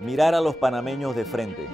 Mirar a los panameños de frente,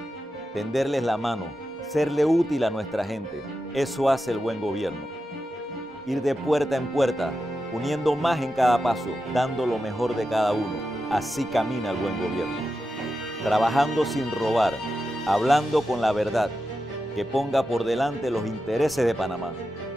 tenderles la mano, serle útil a nuestra gente, eso hace el buen gobierno. Ir de puerta en puerta, uniendo más en cada paso, dando lo mejor de cada uno, así camina el buen gobierno. Trabajando sin robar, hablando con la verdad, que ponga por delante los intereses de Panamá,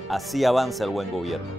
así avanza el buen gobierno.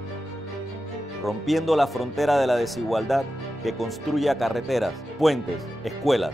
Rompiendo la frontera de la desigualdad, que construya carreteras, puentes, escuelas,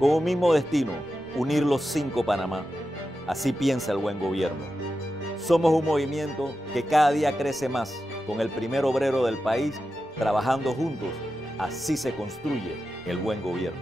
con un mismo destino, unir los cinco Panamá. Así piensa el buen gobierno. Somos un movimiento que cada día crece más, con el primer obrero del país trabajando juntos. Así se construye el buen gobierno.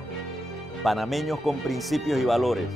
Panameños con principios y valores,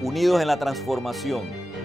unidos en la transformación,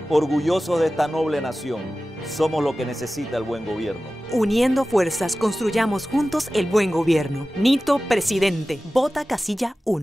orgullosos de esta noble nación, somos lo que necesita el buen gobierno. Uniendo fuerzas, construyamos juntos el buen gobierno. Nito, presidente. Vota casilla 1.